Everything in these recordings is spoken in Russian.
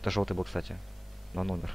Это желтый был, кстати. Но он умер.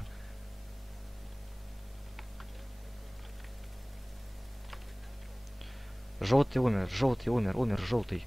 Желтый умер, желтый умер, умер, желтый.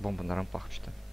Бомба на рампах что-то.